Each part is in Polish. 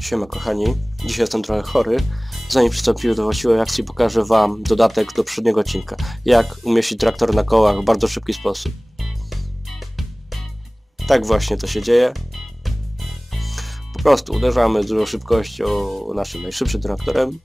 Siema kochani, dzisiaj jestem trochę chory. Zanim przystąpiłem do właściwej akcji pokażę Wam dodatek do przedniego odcinka. Jak umieścić traktor na kołach w bardzo szybki sposób. Tak właśnie to się dzieje. Po prostu uderzamy z dużą szybkością naszym najszybszym traktorem.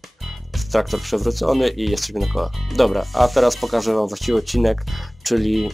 Traktor przewrócony i jesteśmy na kołach. Dobra, a teraz pokażę Wam właściwy odcinek, czyli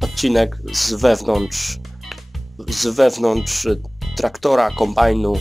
odcinek z wewnątrz z wewnątrz traktora, kombajnu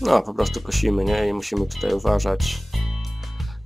no, po prostu kosimy, nie? I musimy tutaj uważać.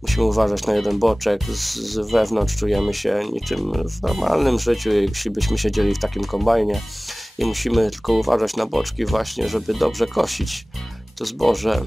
Musimy uważać na jeden boczek. Z, z wewnątrz czujemy się niczym w normalnym życiu, jeśli byśmy siedzieli w takim kombajnie. I musimy tylko uważać na boczki właśnie, żeby dobrze kosić to zboże.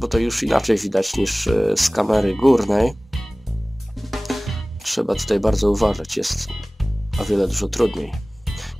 Bo to już inaczej widać niż e, z kamery górnej. Trzeba tutaj bardzo uważać. Jest o wiele dużo trudniej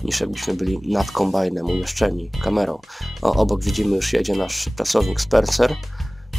niż jakbyśmy byli nad kombajnem umieszczeni kamerą. O, obok widzimy już jedzie nasz pracownik Spercer.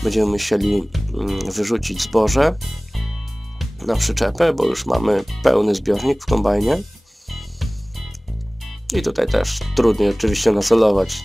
Będziemy musieli mm, wyrzucić zboże na przyczepę, bo już mamy pełny zbiornik w kombajnie. I tutaj też trudniej oczywiście nacelować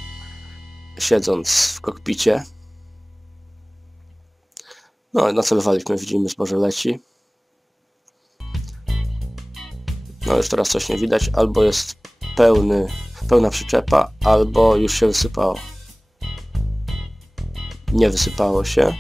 siedząc w kokpicie. No, nacelowaliśmy, widzimy, zboże leci. No już teraz coś nie widać, albo jest pełny, pełna przyczepa, albo już się wysypało. Nie wysypało się.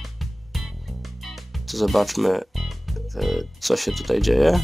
To zobaczmy, e, co się tutaj dzieje.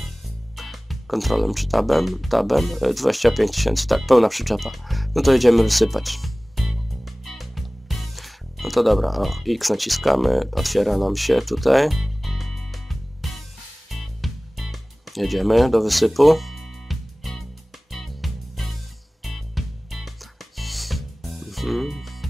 Kontrolem czy tabem? Tabem. 25 e, tysięcy, tak, pełna przyczepa. No to idziemy wysypać. No to dobra, o, X naciskamy, otwiera nam się tutaj. Jedziemy do wysypu.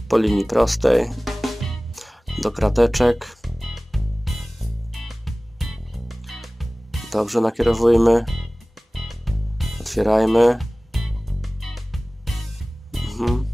Po linii prostej do krateczek. Dobrze nakierowujmy. Otwierajmy. Mhm.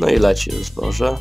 No i leci zboże.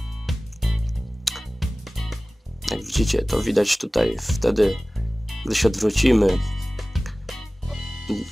Jak widzicie, to widać tutaj wtedy, gdy się odwrócimy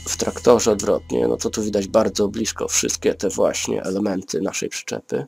w traktorze odwrotnie, no to tu widać bardzo blisko wszystkie te właśnie elementy naszej przyczepy.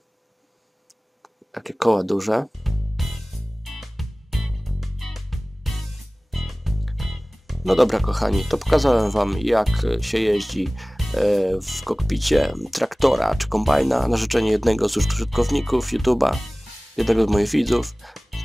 Takie koła duże. No dobra kochani, to pokazałem Wam jak się jeździ e, w kokpicie traktora czy kombajna na życzenie jednego z użytkowników YouTube'a, jednego z moich widzów.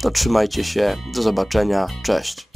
To trzymajcie się, do zobaczenia, cześć!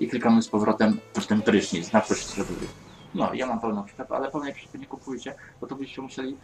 I klikamy z powrotem w ten prysznic na prysznic, żeby... No, ja mam pełną przyczepę, ale pełnej przyczepy nie kupujcie, bo to byście musieli